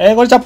えー、こんにちは。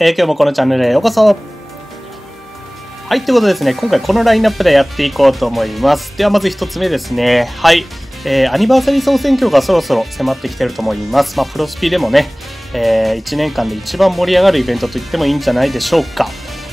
えー、今日もこのチャンネルへようこそ。はい、ということですね、今回このラインナップでやっていこうと思います。ではまず一つ目ですね。はい。えー、アニバーサリー総選挙がそろそろ迫ってきてると思います。まあ、プロスピでもね、え、1年間で一番盛り上がるイベントと言ってもいいんじゃないでしょうか。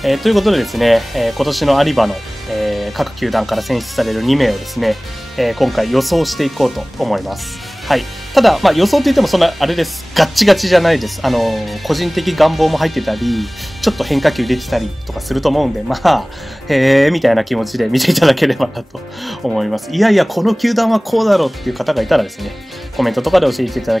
え、ということでですね、え、今年のアリバの、え、各球団から選出される2名をですね、え、今回予想していこうと思います。はい。ただ、まあ予想って言ってもそんな、あれです。ガッチガチじゃないです。あの、個人的願望も入ってたり、ちょっと変化球出てたりとかすると思うんで、まあ、へえ、みたいな気持ちで見ていただければなと思います。いやいや、この球団はこうだろうっていう方がいたらですね、コメントとかで教えていただ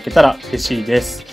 けたら嬉しいです。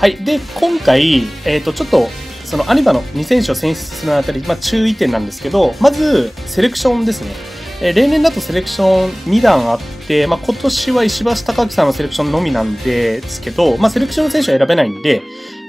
はい。で、今回、えっ、ー、と、ちょっと、そのアニバの2選手を選出するあたり、まあ注意点なんですけど、まず、セレクションですね。え例年だとセレクション2段あって、まあ、今年は石橋貴樹さんのセレクションのみなんですけど、まあ、セレクションの選手は選べないんで、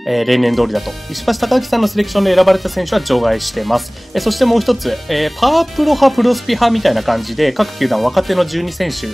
えー、例年通りだと。石橋貴樹さんのセレクションで選ばれた選手は除外してます。えー、そしてもう一つ、えー、パワープロ派、プロスピ派みたいな感じで、各球団若手の12選手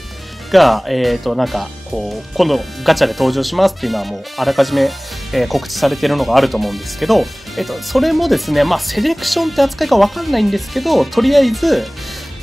が、えっ、と、なんか、こう、今度ガチャで登場しますっていうのはもう、あらかじめ、え、告知されてるのがあると思うんですけど、えっ、と、それもですね、まあ、セレクションって扱いがわかんないんですけど、とりあえず、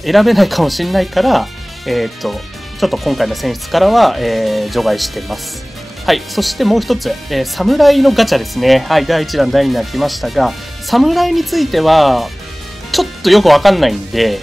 選べないかもしれないから、えっ、ー、と、ちょっと今回の選出からは、えー、除外してます。はい。そしてもう一つ、えー、侍のガチャですね。はい。第1弾、第2弾来ましたが、侍については、ちょっとよくわかんないんで、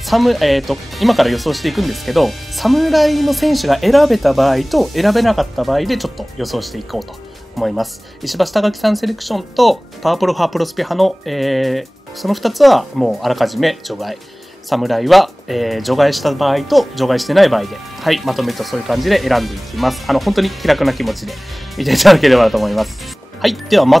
サム、えっ、ー、と、今から予想していくんですけど、侍の選手が選べた場合と選べなかった場合でちょっと予想していこうと思います。石橋貴樹さんセレクションとパワープロ派プロスピ派の、えー、その2つはもうあらかじめ除外。侍は、えー、除外した場合と除外してない場合で、はい、まとめとそういう感じで選んでいきます。あの、本当に気楽な気持ちで見ていただければと思います。はい。では、ま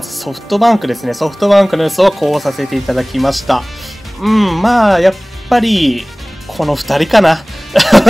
ずソフトバンクですね。ソフトバンクの予想はこうさせていただきました。うん、まあ、やっぱり、この2人かな。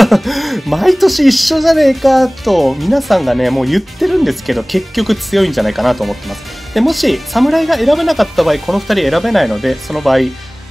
毎年一緒じゃねえかと皆さんがね、もう言ってるんですけど、結局強いんじゃないかなと思ってます。で、もし、侍が選べなかった場合、この2人選べないので、その場合、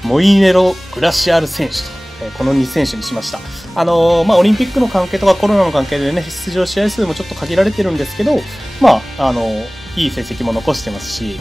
モイネロ・グラシアル選手と、えこの2選手にしました。あのー、まあ、オリンピックの関係とかコロナの関係でね、出場試合数もちょっと限られてるんですけど、まあ、あのー、いい成績も残してますし、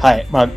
はい、まあ、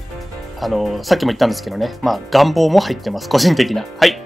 あのー、さっきも言ったんですけどね、まあ、願望も入ってます、個人的な。はい。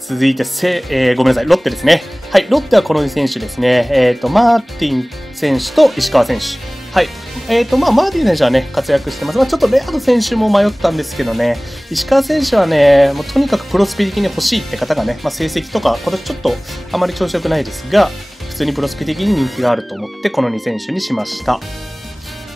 続いて、せ、えー、ごめんなさい、ロッテですね。はい、ロッテはこの2選手ですね。えっ、と、マーティン選手と石川選手。はい。えっ、ー、と、まあ、マーティン選手はね、活躍してます。まあ、ちょっとレアード選手も迷ったんですけどね、石川選手はね、もうとにかくプロスピ的に欲しいって方がね、まあ、成績とか、今年ちょっとあまり調子良くないですが、普通にプロスピ的に人気があると思って、この2選手にしました。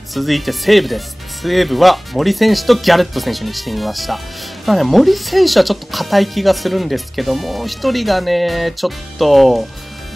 続いて西武です。西武は森選手とギャレット選手にしてみました。まあね、森選手はちょっと硬い気がするんですけども、一人がね、ちょっと、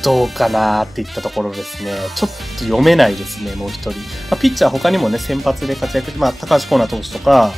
どうかなっていったところですね。ちょっと読めないですね、もう一人。まあ、ピッチャー他にもね、先発で活躍して、まあ、高橋光成投手とか、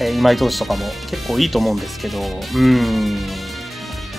えー、今井投手とかも結構いいと思うんですけど、うーん、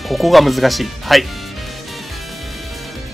ここが難しい。はい。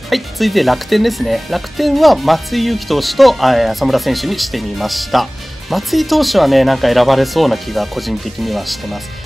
はい、続いて楽天ですね。楽天は松井裕樹投手と浅村選手にしてみました。松井投手はね、なんか選ばれそうな気が個人的にはしてます。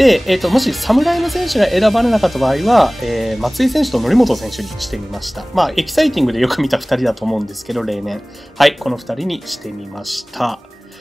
で、え、ー、と、もし侍の選手が選ばれなかった場合は、えー、松井選手と則本選手にしてみました。まあ、エキサイティングでよく見た2人だと思うんですけど、例年。はい、この2人にしてみました。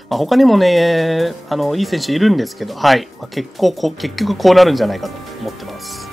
まあ、他にもね、あの、いい選手いるんですけど、はい。まあ、結構こ、結局こうなるんじゃないかと思ってます。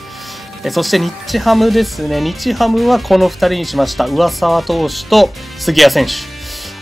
えそして日ハムですね。日ハムはこの2人にしました。上沢投手と杉谷選手。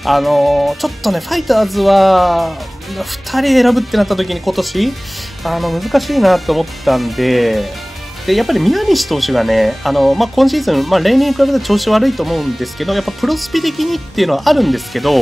あのー、ちょっとね、ファイターズは、2人選ぶってなった時に今年、あの、難しいなと思ったんで、で、やっぱり宮西投手がね、あの、まあ、今シーズン、まあ、例年に比べて調子悪いと思うんですけど、やっぱプロスピ的にっていうのはあるんですけど、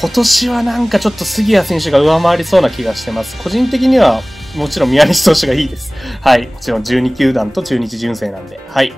今年はなんかちょっと杉谷選手が上回りそうな気がしてます。個人的には、もちろん宮西投手がいいです。はい。もちろん12球団と中日純正なんで。はい。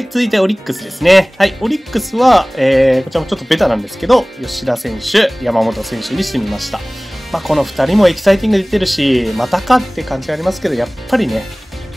はい、続いてオリックスですね。はい、オリックスは、えー、こちらもちょっとベタなんですけど、吉田選手、山本選手にしてみました。まあ、この2人もエキサイティング出てるし、またかって感じがありますけど、やっぱりね、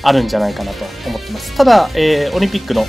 あるんじゃないかなと思ってます。ただ、えー、オリンピックの、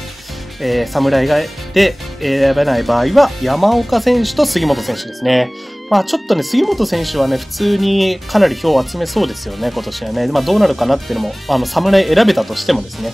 えー、侍がで選べない場合は、山岡選手と杉本選手ですね。まあちょっとね、杉本選手はね、普通にかなり票を集めそうですよね、今年はね。まあどうなるかなっていうのも、あの、侍選べたとしてもですね、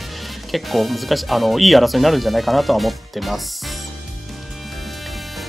結構難しい、あの、いい争いになるんじゃないかなとは思ってます。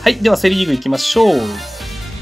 はい、ではセリーグ行きましょう。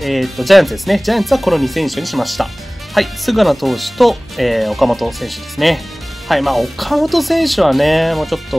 えっ、と、ジャイアンツですね。ジャイアンツはこの2選手にしました。はい、菅野投手と、えー、岡本選手ですね。はい、まあ、岡本選手はね、もうちょっと、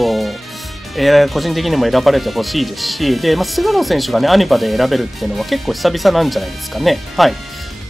えー、個人的にも選ばれてほしいですし、で、まあ、菅野選手がね、アニバで選べるっていうのは結構久々なんじゃないですかね。はい。っ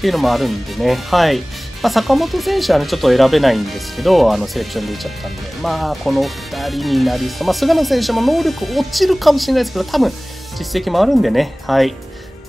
ていうのもあるんでね、はい。まあ、坂本選手はね、ちょっと選べないんですけど、あの、セレクション出ちゃったんで、まあ、この2人になりそう。まあ、菅野選手も能力落ちるかもしれないですけど、多分、実績もあるんでね、はい。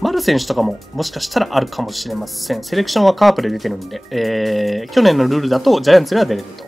丸選手とかももしかしたらあるかもしれません。セレクションはカープで出てるんで、えー、去年のルールだとジャイアンツでは出れると。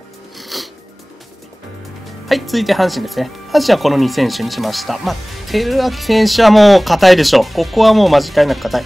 はい、続いて阪神ですね。阪神はこの2選手にしました。まあ、照明選手はもう硬いでしょう。ここはもう間違いなく硬い。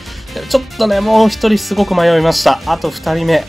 ちょっとね、もう1人すごく迷いました。あと2人目。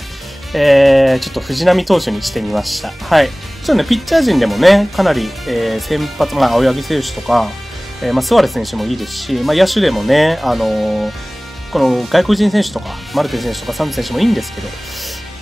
えー、ちょっと藤浪投手にしてみました。はい。ちょっとね、ピッチャー陣でもね、かなり、えー、先発、まあ、青柳選手とか、えー、まあ、スワレス選手もいいですし、まあ、野手でもね、あのー、この外国人選手とか、マルテ選手とかサンズ選手もいいんですけど、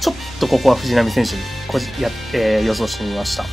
ちょっとここは藤浪選手にこじや、えー、予想してみました。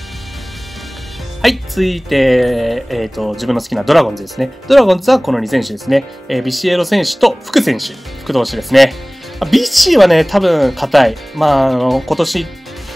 はい、続いて、えっ、ー、と、自分の好きなドラゴンズですね。ドラゴンズはこの2選手ですね。えー、ビシエロ選手と福選手、福同士ですね。ビッシーはね、多分硬い。まあ、あの、今年、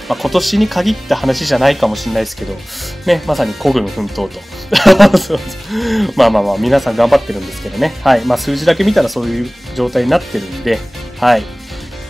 まあ、今年に限った話じゃないかもしれないですけど、ね、まさに古軍奮闘と。まあまあまあ、皆さん頑張ってるんですけどね。はい。まあ、数字だけ見たらそういう状態になってるんで、はい。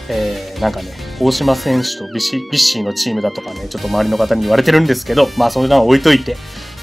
えー、なんかね、大島選手とビシビッシーのチームだとかね、ちょっと周りの方に言われてるんですけど、まあ、それは置いといて。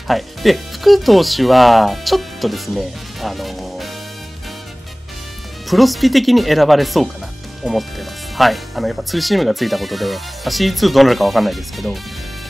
はい。で、福投手は、ちょっとですね、あのー、プロスピ的に選ばれそうかな思ってます。はい。あの、やっぱツーシームがついたことで、C2 どうなるかわかんないですけど、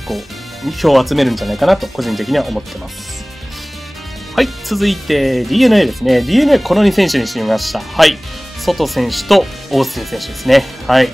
こう、票を集めるんじゃないかなと、個人的には思ってます。はい。続いて、DNA ですね。DNA この2選手にしてみました。はい。外選手とオースティン選手ですね。はい。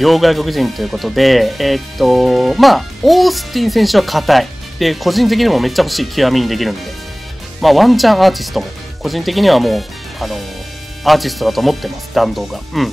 両外国人ということで、えー、っと、まあ、オースティン選手は硬い。で、個人的にもめっちゃ欲しい極みにできるんで、まあ、ワンチャンアーティストも、個人的にはもう、あの、アーティストだと思ってます、弾道が。うん。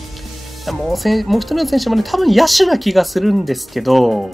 もうせ、もう一人の選手もね、多分野手な気がするんですけど、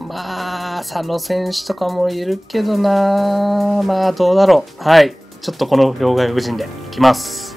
まあ、佐野選手とかもいるけどなまあ、どうだろう。はい。ちょっとこの両外国人でいきます。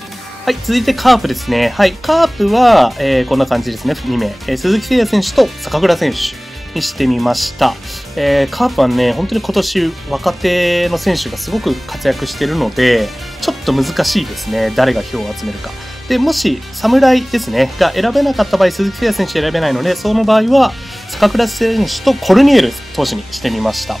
はい、続いてカープですね。はい、カープは、えー、こんな感じですね、2名。えー、鈴木誠也選手と坂倉選手にしてみました。えー、カープはね、本当に今年若手の選手がすごく活躍してるので、ちょっと難しいですね。誰が票を集めるか。で、もし、侍ですね、が選べなかった場合、鈴木誠也選手選べないので、その場合は、坂倉選手とコルニエル投手にしてみました。ま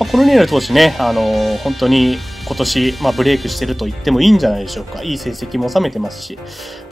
あ、コルニエル投手ね、あのー、本当に今年、まあ、ブレイクしてると言ってもいいんじゃないでしょうか。いい成績も収めてますし。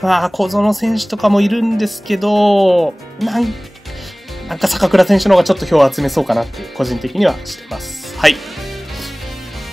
まあ、小園選手とかもいるんですけど、なん、なんか坂倉選手の方がちょっと票を集めそうかなっていう、個人的にはしてます。はい。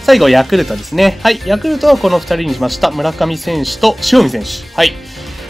最後、ヤクルトですね。はい。ヤクルトはこの2人にしました。村上選手と塩見選手。はい。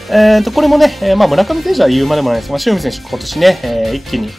えー、と、これもね、えー、まあ、村上選手は言うまでもないですが、まあ、塩見選手今年ね、えー、一気に、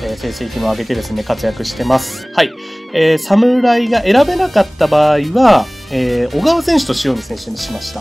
え成績も上げてですね、活躍してます。はい。えー、侍が選べなかった場合は、えー、小川選手と塩見選手にしました。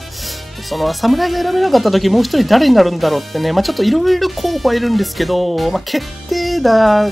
その、侍が選べなかった時、もう一人誰になるんだろうってね、まあ、ちょっといろいろ候補はいるんですけど、まあ、決定打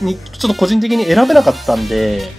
にちょっと個人的に選べなかったんで、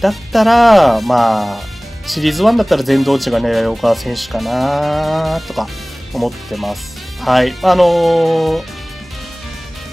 だったら、まあ、シリーズ1だったら全道地が狙える小川選手かなとか思ってます。はい。あのー、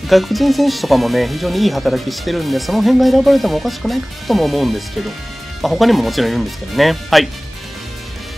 外国人選手とかもね、非常にいい働きしてるんで、その辺が選ばれてもおかしくないかとも思うんですけど、まあ、他にももちろんいるんですけどね。はい。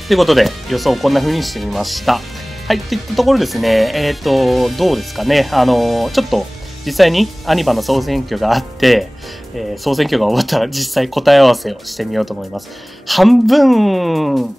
ということで、予想をこんな風にしてみました。はい、といったところですね、えっ、ー、と、どうですかね。あのー、ちょっと、実際にアニバの総選挙があって、えー、総選挙が終わったら実際答え合わせをしてみようと思います。半分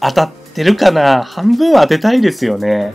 当たってるかな？半分当てたいですよね。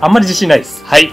あんまり自信ないです。はい。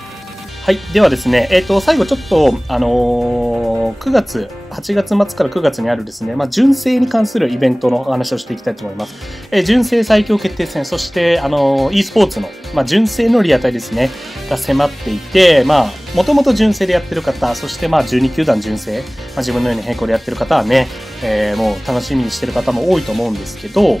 はい。ではですね、えっ、ー、と、最後ちょっと、あのー、9月、8月末から9月にあるですね、まあ、純正に関するイベントのお話をしていきたいと思います。えー、純正最強決定戦、そして、あの e スポーツの、まあ、純正のリアタイですね、が迫っていて、まあ、もともと純正でやってる方、そして、まあ、12球団純正、まあ、自分のように並行でやってる方はね、えー、もう楽しみにしてる方も多いと思うんですけど、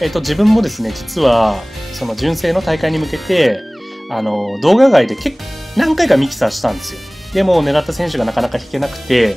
えっ、と、自分もですね、実は、その純正の大会に向けて、あの、動画外で結構、何回かミキサーしたんですよ。でも狙った選手がなかなか引けなくて、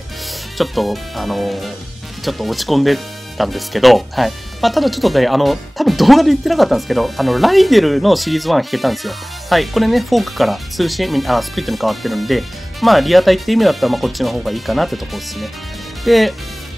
ちょっと、あの、ちょっと落ち込んでたんですけど、はい。まあ、ただちょっとね、あの、多分動画で言ってなかったんですけど、あの、ライデルのシリーズ1弾けたんですよ。はい。これね、フォークから通信、あ、スプリットに変わってるんで、まあ、リアタイって意味だったら、まあ、こっちの方がいいかなってとこですね。で、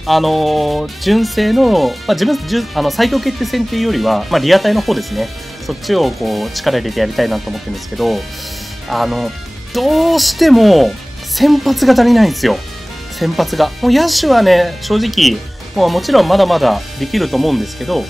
あのー、純正の、まあ、自分、あの、最強決定戦っていうよりは、まあ、リアタイの方ですね。そっちをこう、力入れてやりたいなと思ってるんですけど、あの、どうしても、先発が足りないんですよ。先発が。もう野手はね、正直、もうもちろんまだまだできると思うんですけど、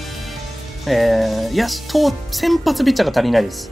えー、野手と、先発ピッチャーが足りないです。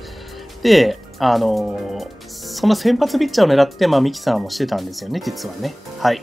で、あのー、その先発ピッチャーを狙って、まあ、ミキさんもしてたんですよね、実はね。はい。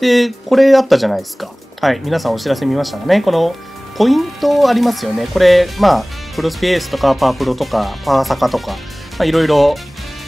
で、これあったじゃないですか。はい。皆さんお知らせ見ましたかね。この、ポイントありますよね。これ、まあ、プロスペースとか、パワープロとか、パワーサカとか、まあ、いろいろ、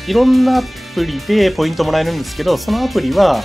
いろんなアプリでポイントもらえるんですけど、そのアプリは、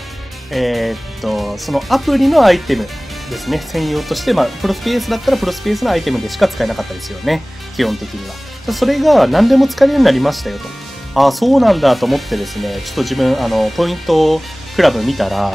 えー、っと、そのアプリのアイテムですね、専用として、まあ、プロスペースだったらプロスペースのアイテムでしか使えなかったですよね。基本的には。それが何でも使えるようになりましたよと。ああ、そうなんだと思ってですね、ちょっと自分、あの、ポイントクラブ見たら、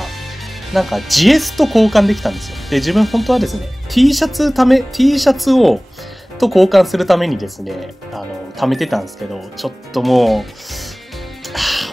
なんか GS と交換できたんですよ。で、自分本当はですね、T シャツため、T シャツを、と交換するためにですね、あの、貯めてたんですけど、ちょっとも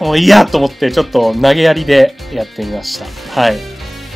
う、もういいやと思って、ちょっと投げやりでやってみました。はい。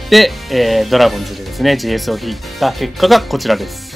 で、えー、ドラゴンズでですね、GS を引いた結果がこちらです。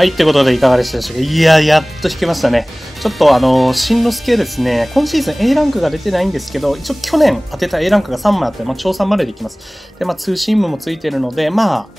はい、ってことでいかがでしたでしょうか？いや、やっと引けましたね。ちょっとあの、新之助ですね、今シーズン A ランクが出てないんですけど、一応去年当てた A ランクが3枚あって、まあ、調査までできます。で、まあ、通信部もついてるので、ま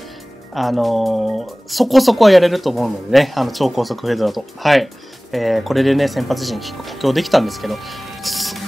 あ、あのー、そこそこはやれると思うのでね、あの、超高速フェードだと。はい。えー、これでね、先発陣補強できたんですけど、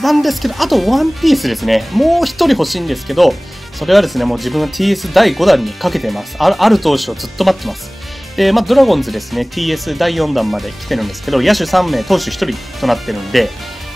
なんですけど、あとワンピースですね。もう一人欲しいんですけど、それはですね、もう自分の TS 第5弾にかけてます。あるある投手をずっと待ってます。で、まあ、ドラゴンズですね、TS 第4弾まで来てるんですけど、野手3名、投手1人となってるんで、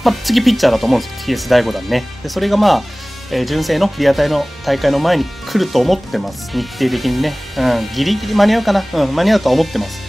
まあ、次ピッチャーだと思うんですよ、TS 第5弾ね。で、それがまあ、えー、純正のリアタイの大会の前に来ると思ってます。日程的にね。うん、ギリギリ間に合うかな。うん、間に合うと思ってます。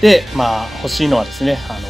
で、まあ、欲しいのはですね、あの、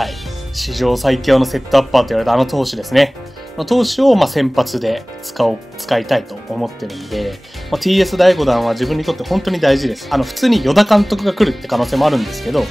はい、史上最強のセットアッパーと言われたあの投手ですね。の投手をま先発で使おう、使いたいと思ってるんで、まあ、TS 第5弾は自分にとって本当に大事です。あの、普通に与田監督が来るって可能性もあるんですけど、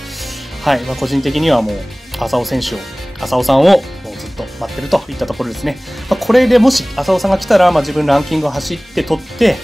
はい、まあ、個人的にはもう、浅尾選手を、浅尾さんをもうずっと待ってるといったところですね。まあ、これでもし浅尾さんが来たら、まあ、自分ランキングを走って取って、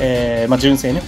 えー、まあ、純正ね、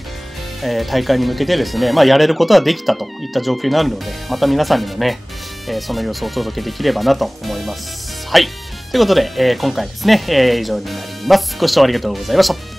えー、大会に向けてですね、まあ、やれることはできたといった状況になるので、また皆さんにもね、えー、その様子をお届けできればなと思います。はい。ということで、えー、今回ですね、えー、以上になります。ご視聴ありがとうございました。